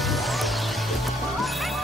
Oh,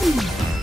Woo!